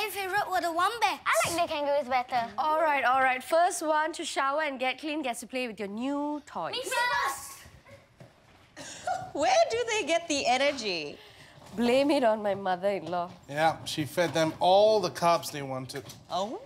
My favorite were the wombats. I like the kangaroos better. All right, all right. First one to shower and get clean gets to play with your new toys. Me first! Where do they get the energy? Blame it on my mother-in-law. Yeah, she fed them all the carbs they wanted. Oh.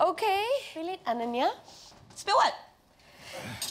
Okay, really, Ananya? Spill what?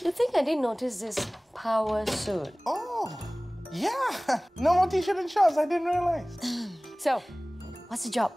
You think I didn't notice this power suit? Oh, yeah. No more t-shirt and shorts. I didn't realize. So, what's the job?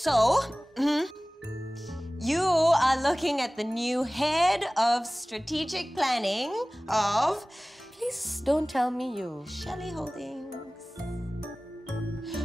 So, mhm, you are looking at the new head of strategic planning of Please don't tell me you. Shelley Holdings.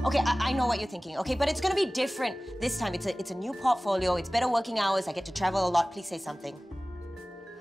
Okay, I, I know what you're thinking, okay, but it's gonna be different this time. It's a, it's a new portfolio, it's better working hours, I get to travel a lot. Please say something.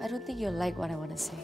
I don't think you'll like what I want to say.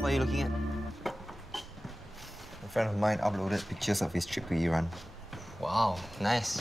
What are you looking at? A friend of mine uploaded pictures of his trip to Iran. Wow, nice.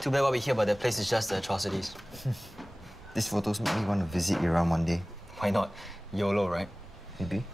Too bad what we hear about that place is just the atrocities. These photos make me want to visit Iran one day. Why not? YOLO, right? Maybe.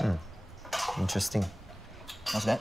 Hmm. Interesting. What's that?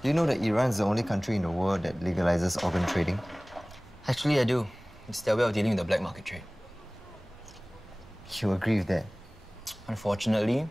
Do you know that Iran is the only country in the world that legalizes organ trading? Actually, I do. It's their way of dealing with the black market trade. You agree with that? Unfortunately,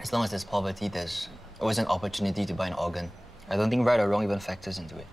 as long as there's poverty, there's always an opportunity to buy an organ. I don't think right or wrong even factors into it.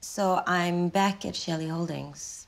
So I'm back at Shelley Holdings.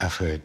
I've heard.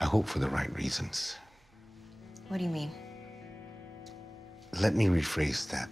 I hope for the right reasons. What do you mean? Let me rephrase that.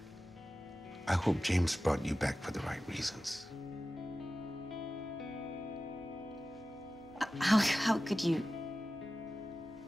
I hope James brought you back for the right reasons. How, how could you?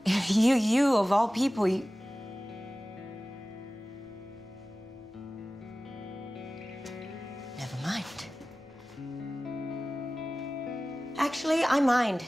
You, you of all people, you... Never mind. Actually, I mind.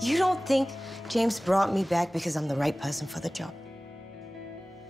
You don't think James brought me back because I'm the right person for the job.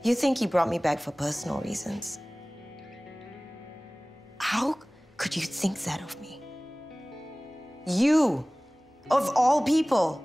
You think he brought me back for personal reasons. How could you think that of me? You, of all people.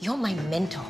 You're my mentor.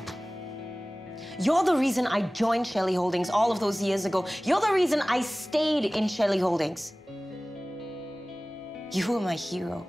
You're the reason I joined Shelley Holdings all of those years ago. You're the reason I stayed in Shelley Holdings. You were my hero.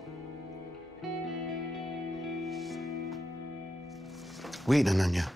Wait, Ananya.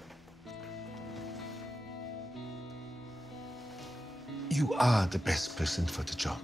You are the best person for the job.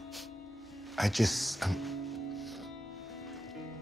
I just, um,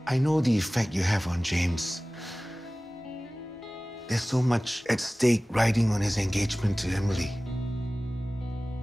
I know the effect you have on James. There's so much at stake riding on his engagement to Emily.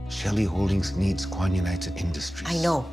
Shelley Holdings needs Kwan United Industries. I know.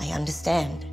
I understand.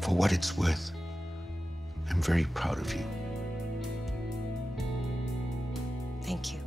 For what it's worth, I'm very proud of you. Thank you.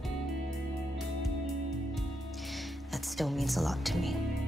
That still means a lot to me.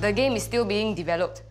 The game is still being developed.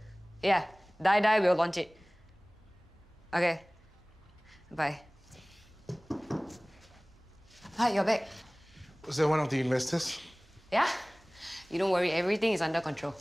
Yeah, Die Die will launch it. Okay. Bye. Hi, you're back. Was that one of the investors? Yeah? You don't worry, everything is under control.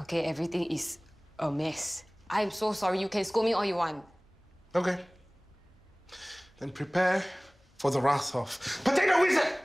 Okay, everything is a mess. I'm so sorry. You can scold me all you want. Okay. Then prepare for the wrath of Potato Wizard!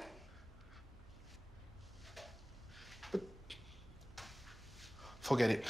Forget it.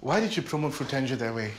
Why did you promote Fruitanger that way?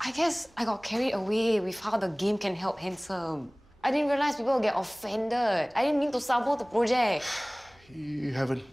I guess I got carried away with how the game can help Handsome. I didn't realize people would get offended. I didn't mean to sabo the project. You haven't.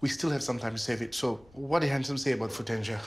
We still have some time to save it. So, what did Handsome say about Fruitanger?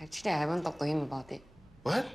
Actually, I haven't talked to him about it. What?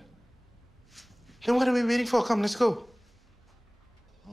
Then what are we waiting for? Come, let's go.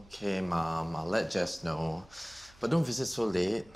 Okay, Mom, I'll let Jess know. But don't visit so late.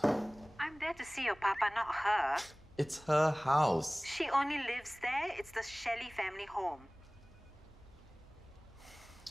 I'm there to see your papa, not her. It's her house. She only lives there. It's the Shelley family home.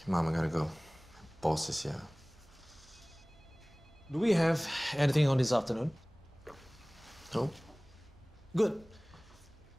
Mom, I gotta go. Boss is here. Do we have anything on this afternoon? No. Good.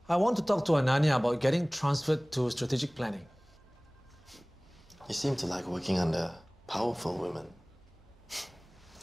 I want to talk to Ananya about getting transferred to strategic planning. You seem to like working under powerful women.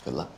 Good luck.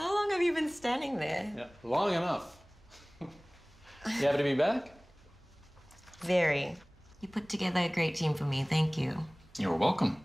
How long have you been standing there? Yeah, long enough. you happy to be back? Very. You put together a great team for me. Thank you. You're welcome.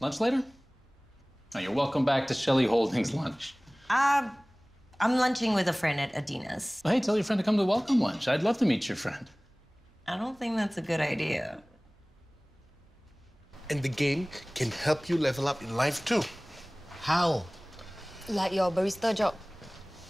Lunch later? No, you're welcome back to Shelley Holdings lunch. Uh, I'm lunching with a friend at Adina's. Hey, tell your friend to come to welcome lunch. I'd love to meet your friend. I don't think that's a good idea. And the game can help you level up in life too. How? Like your barista job.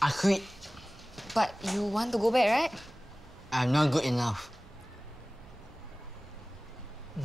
I quit. But you want to go back, right? I'm not good enough.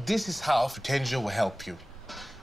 This is how Fitangio will help you.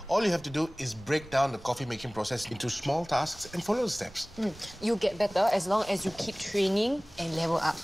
All you have to do is break down the coffee making process into small tasks and follow the steps. Mm. You get better as long as you keep training and level up.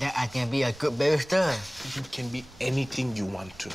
Then I can be a good barista. You can be anything you want to.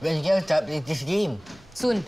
When you start playing this game? Soon.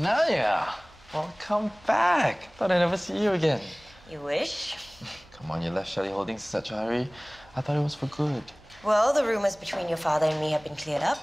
Nadia, welcome back. Thought I'd never see you again. You wish? Come on, you left Shelley Holdings in such a hurry. I thought it was for good. Well, the rumors between your father and me have been cleared up.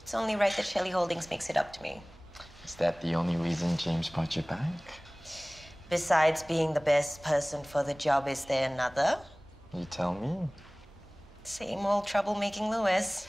It's only right that Shelley Holdings makes it up to me. Is that the only reason James brought you back? Besides being the best person for the job, is there another? You tell me. Same old troublemaking Louis.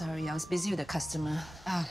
Sorry, I was busy with a customer. Ah,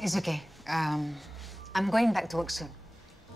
it's okay. Um, I'm going back to work soon.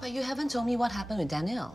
But you haven't told me what happened with Daniel.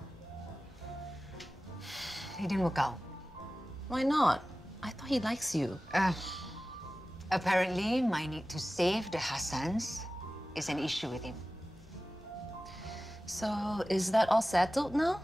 It didn't work out. Why not? I thought he likes you. Uh, apparently, my need to save the Hassans is an issue with him. So, is that all settled now?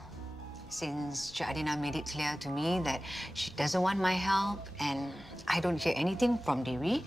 Since Adina made it clear to me that she doesn't want my help and I don't hear anything from Dewi,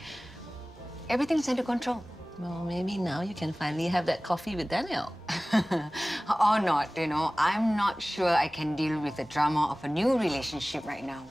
everything's under control. Well, maybe now you can finally have that coffee with Daniel. or not, you know. I'm not sure I can deal with the drama of a new relationship right now.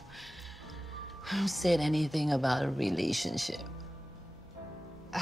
Who said anything about a relationship?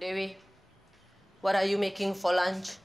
Dewi, what are you making for lunch?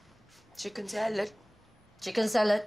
Chicken salad. Chicken salad.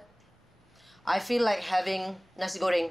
I feel like having nasi goreng.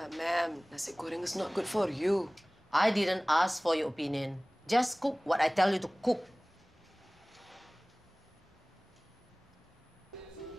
But ma'am, nasi goreng is not good for you. I didn't ask for your opinion. Just cook what I tell you to cook.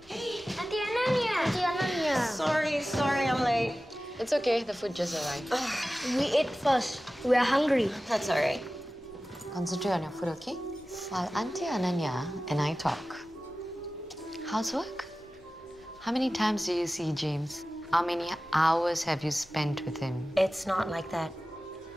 Hey, Auntie Ananya. Auntie Ananya. Sorry, sorry, I'm late. It's okay, the food just arrived. we ate first. We're hungry. That's all right. Concentrate on your food, okay? While Auntie Ananya and I talk. How's work? How many times do you see James? How many hours have you spent with him? It's not like that.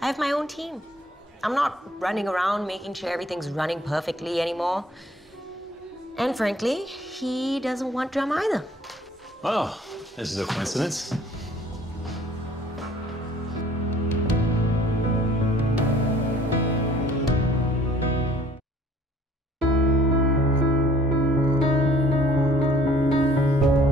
I have my own team. I'm not running around making sure everything's running perfectly anymore. And frankly, he doesn't want drama either. Oh, this is a coincidence.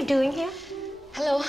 You doing here? Hello.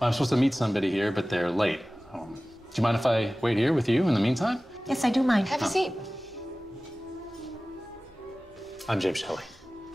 I'm supposed to meet somebody here, but they're late. Um, do you mind if I wait here with you in the meantime? Yes, I do mind. Have a seat. I'm James Shelley.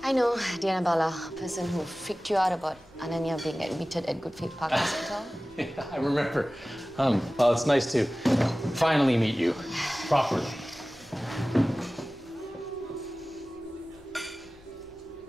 I know Diana Bala, person who freaked you out about Ananya being admitted at Good Faith Park Hospital. Yeah, I remember. Um, well, it's nice to finally meet you properly.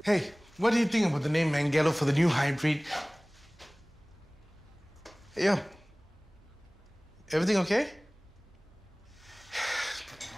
Hey, what do you think about the name Mangello for the new hybrid? Yeah. Everything okay?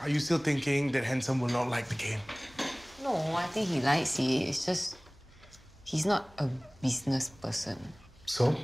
Are you still thinking that Handsome will not like the game? No, I think he likes it. It's just he's not a business person. So?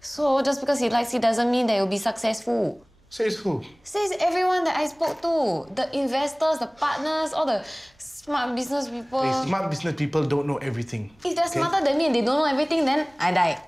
So just because he likes it doesn't mean that he'll be successful. Says who? Says everyone that I spoke to. The investors, the partners, all the smart business people. Hey, smart business people don't know everything. If they're okay? smarter than me and they don't know everything, then I die.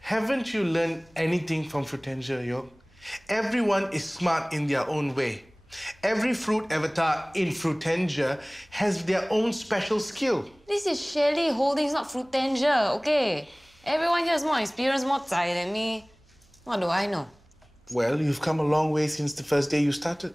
Haven't you learned anything from Fruitensia, yo? Everyone is smart in their own way. Every fruit avatar in Fruitensia has their own special skill. This is Shelley Holdings, not Fruitensia, okay? Everyone here is more experienced, more tired than me. What do I know? Well, you've come a long way since the first day you started.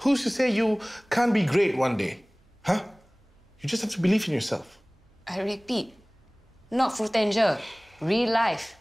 Who's to say you can't be great one day? Huh? You just have to believe in yourself. I repeat, not Fruitensia, real life.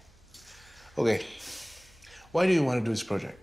Okay. Why do you want to do this project?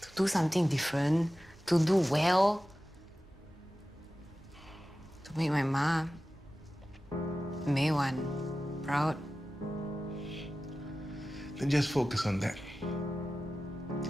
To do something different, to do well, to make my mom, May Wan, proud. Then just focus on that.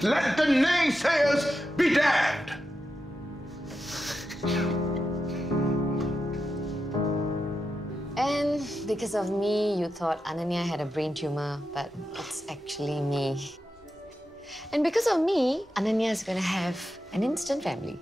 Let the naysayers be damned! And because of me, you thought Ananya had a brain tumor, but it's actually me. And because of me, Ananya is gonna have an instant family.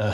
Uh,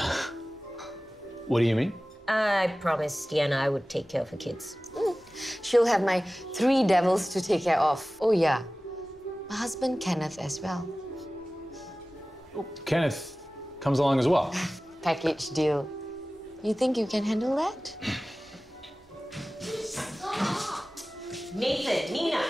what do you mean? I promised Diana I would take care of her kids. Mm. She'll have my three devils to take care of. Oh, yeah. My husband Kenneth as well. Kenneth comes along as well. Package deal. You think you can handle that? Nathan, Nina.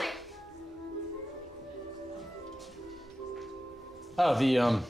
Oh, the um,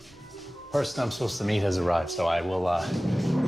person I'm supposed to meet has arrived, so I will uh,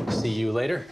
see you later.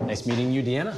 Nice meeting you, Deanna.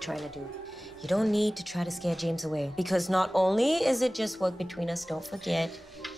Trying to do. You don't need to try to scare James away. Because not only is it just work between us, don't forget,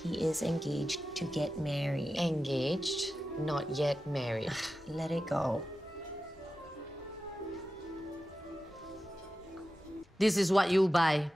he is engaged to get married. Engaged, not yet married. Let it go. This is what you buy.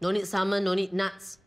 No need salmon, no need nuts.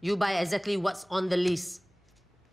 You buy exactly what's on the list.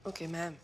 Okay, ma'am.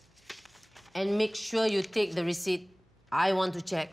And make sure you take the receipt. I want to check.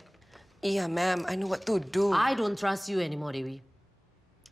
Yeah, ma'am. I know what to do. I don't trust you anymore, Dewi.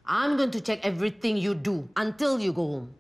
I'm going to check everything you do until you go home.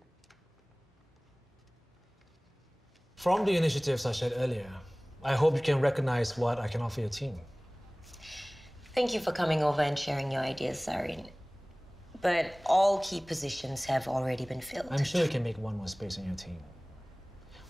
From the initiatives I shared earlier, I hope you can recognize what I can offer your team. Thank you for coming over and sharing your ideas, Zarin. But all key positions have already been filled. I'm sure you can make one more space in your team.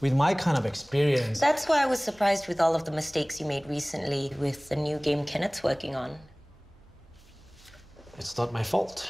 With my kind of experience, That's why I was surprised with all of the mistakes you made recently with the new game Kenneth's working on. it's not my fault.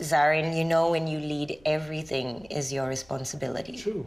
Zarin, you know when you lead, everything is your responsibility. True.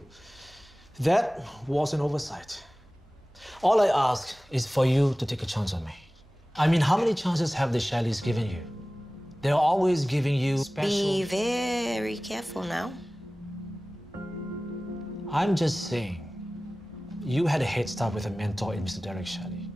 That was an oversight. All I ask is for you to take a chance on me. I mean, how many chances have the Shelleys given you? They're always giving you special. Be very careful now. I'm just saying, you had a head start with a mentor in Mr. Derek Shelley.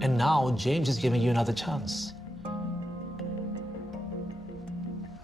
And now James is giving you another chance.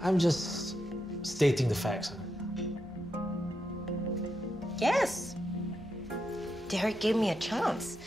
I'm just stating the facts. Yes. Derek gave me a chance.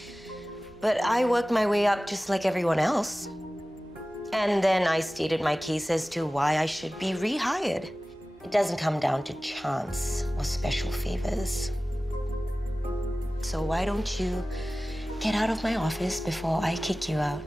But I worked my way up just like everyone else. And then I stated my case as to why I should be rehired. It doesn't come down to chance or special favors. So why don't you get out of my office before I kick you out?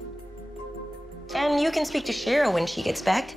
And you can speak to Shira when she gets back.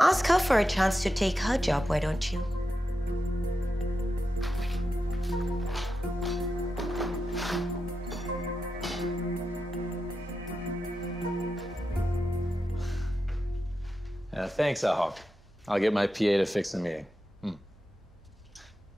Ask her for a chance to take her job, why don't you? Uh, thanks, Ahok. I'll get my PA to fix the meeting. Hmm.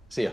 See ya.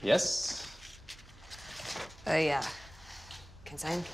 Yes? Uh, yeah. Can sign?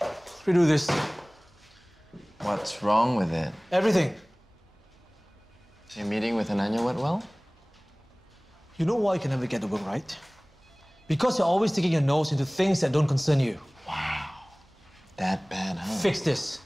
Let's redo this. What's wrong with it? Everything. So your meeting with Ananya went well? You know why you can never get the work right? Because you're always sticking your nose into things that don't concern you. Wow. That bad, huh? Fix this.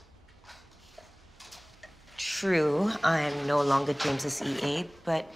true. I'm no longer James's EA, but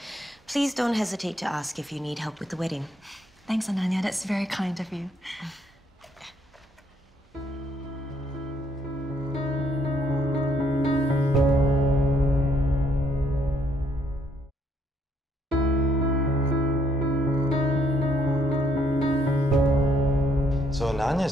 please don't hesitate to ask if you need help with the wedding. Thanks, Ananya. That's very kind of you.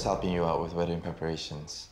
So Nanya's helping you out with wedding preparations.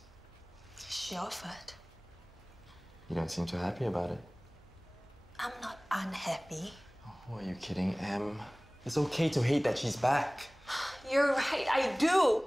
She offered. You don't seem too happy about it. I'm not unhappy. Oh, are you kidding, Em? It's okay to hate that she's back. You're right, I do.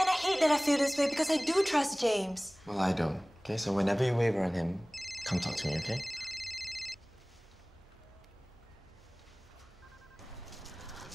And I hate that I feel this way because I do trust James. Well, I don't. Okay, so whenever you waver on him, come talk to me, okay?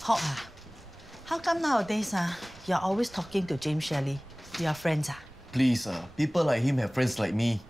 Hock, ah, how come nowadays ah, you're always talking to James Shelley? You are friends ah? Please, uh, people like him have friends like me.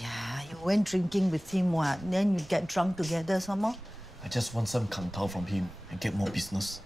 Yeah, you went drinking with him what? Then you get drunk together some more? I just want some kantao from him and get more business.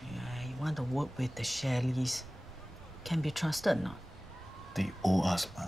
Yeah, you want to work with the Shelleys. Can be trusted not? They owe us, ma.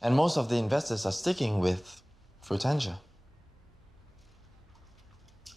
And most of the investors are sticking with Frutangia.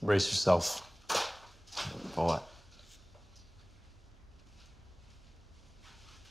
Brace yourself. For what?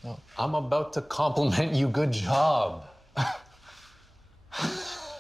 No, I'm about to compliment you. Good job.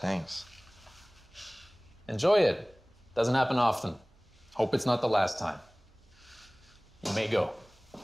Thanks. Enjoy it. Doesn't happen often. Hope it's not the last time. You may go. Is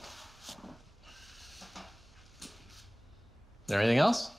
There anything else?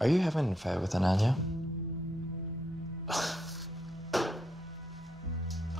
Are you having an affair with Ananya?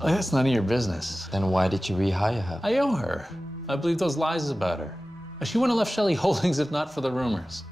Oh, that's none of your business. Then why did you rehire her? I owe her. I believe those lies about her. She wouldn't have left Shelley Holdings if not for the rumors.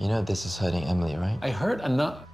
You know this is hurting Emily, right? I heard enough.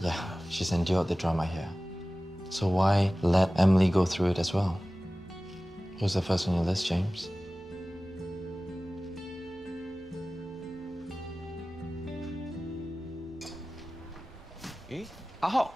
Yeah, she's endured the drama here. So why let Emily go through it as well? Who's the first on your list, James? Eh? Ahok.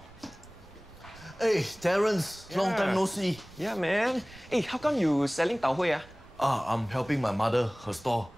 Hey, Terence. Long time no see. Yeah, man. Hey, how come you selling tau hui ah? Ah, I'm helping my mother, her store.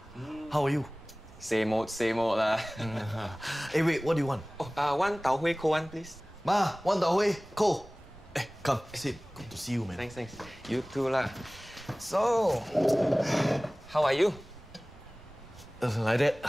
How are you? Same old, same old lah. hey, wait, what do you want? Oh, uh, one tau hui cold one, please. Ma, one tau hui, cold. Hey, come, sit. Good to see you, man. Thanks, thanks. You too lah. So, how are you? Uh, like that.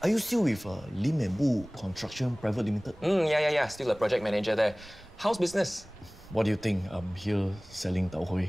Are you still with uh, Lim and Bu Construction Private Limited? Mm, yeah, yeah, yeah. Still a project manager there. How's business? What do you think? I'm here selling tau hui.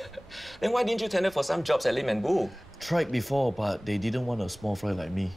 Then why didn't you tender for some jobs at Lim and Boo? Tried before, but they didn't want a small fry like me.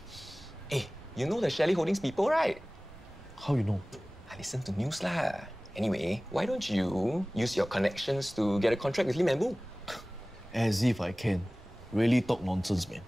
Hey, you know the Shelley Holdings people, right? How you know? I listen to news lah. Anyway, why don't you use your connections to get a contract with Lim and Boo? As if I can. Really talk nonsense, man.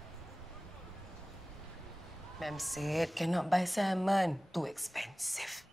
Ma'am said cannot buy salmon. Too expensive.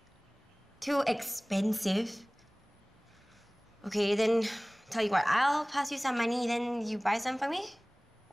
Too expensive? Okay, then tell you what, I'll pass you some money, then you buy some for me?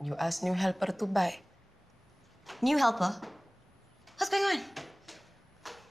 You ask new helper to buy. New helper? What's going on?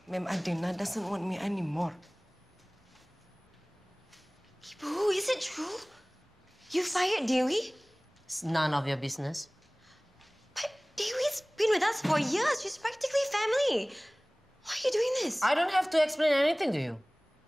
Ma'am Adina doesn't want me anymore. Boo, is it true? You fired Dewi? It's none of your business. But Dewi's been with us for years. She's practically family. Why are you doing this? I don't have to explain anything to you.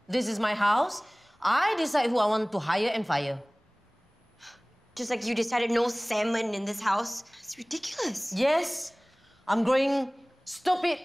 This is my house. I decide who I want to hire and fire. Just like you decided no salmon in this house. It's ridiculous. Yes, I'm growing stupid.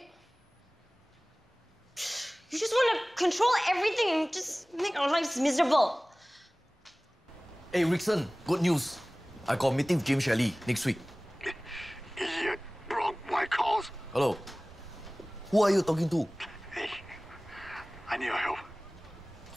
You just want to control everything and just make our lives miserable. Hey, Rickson, good news. I got a meeting with James Shelley next week. Idiot broke my calls. Hello. Who are you talking to? Hey, I need your help.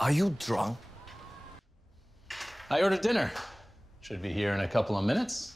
Are you drunk? I ordered dinner. Should be here in a couple of minutes.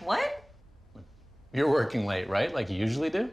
What? You're working late, right? Like you usually do?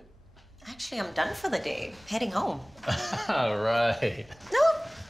Actually, I'm done for the day. Heading home. All right. No,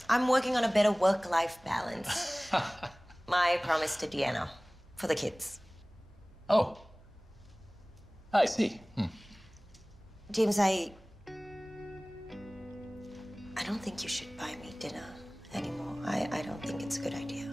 I'm working on a better work-life balance. My promise to Deanna. For the kids. Oh. I see. Hmm. James, I... I don't think you should buy me dinner anymore. I, I don't think it's a good idea.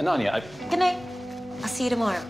Ananya, I, Good night. I'll see you tomorrow.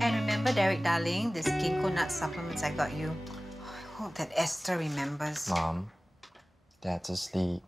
And remember, Derek, darling, this ginkgo nut supplements I got you. Oh, I hope that Esther remembers. Mom, Dad's asleep.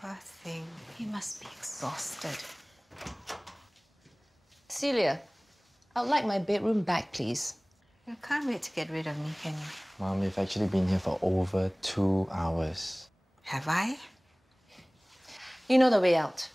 Poor thing. He must be exhausted. Celia, I would like my bedroom back, please. You can't wait to get rid of me, can you? Mom, we've actually been here for over two hours. Have I? You know the way out.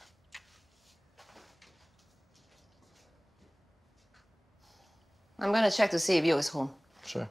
I'm gonna check to see if Yo is home. Sure.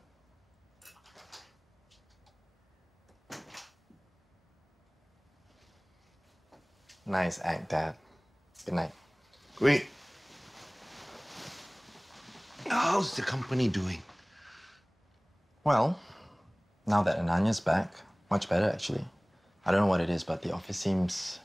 Nice act, Dad. Good night. Great. How's the company doing? Well, now that Ananya's back, much better actually. I don't know what it is, but the office seems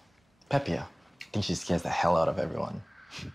peppier. I think she scares the hell out of everyone.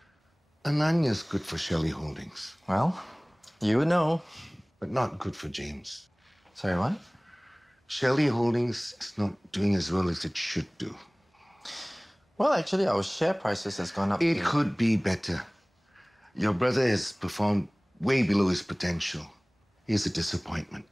Ananya's good for Shelley Holdings. Well, you would know. But not good for James. Sorry, what? Shelley Holdings is not doing as well as it should do. Well, actually, our share prices has gone up. It could be better. Your brother has performed way below his potential. He's a disappointment.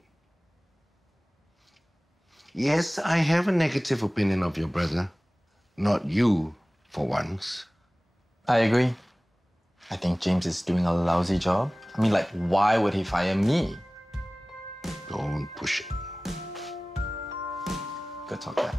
Yes, I have a negative opinion of your brother. Not you, for once. I agree. I think James is doing a lousy job. I mean, like, why would he fire me? Don't push it. Good talk, Dad.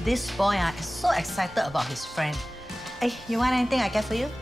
This boy ah, is so excited about his friend. Hey, you want anything I get for you?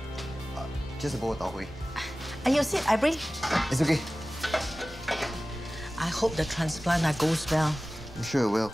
Just a bowl of tau. Uh, you sit, I bring. It's okay. I hope the transplant ah, goes well. I'm sure it will.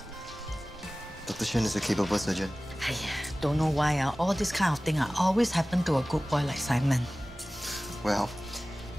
Dr. Shen is a capable surgeon. Don't know why ah, all this kind of thing ah, always happen to a good boy like Simon. Well,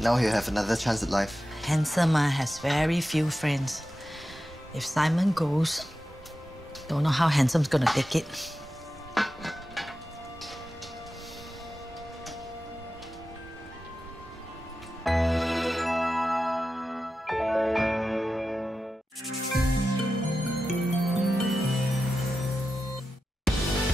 now he'll have another chance at life. Handsome ah, has very few friends. If Simon goes, don't know how Handsome's gonna take it.